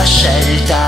la scelta.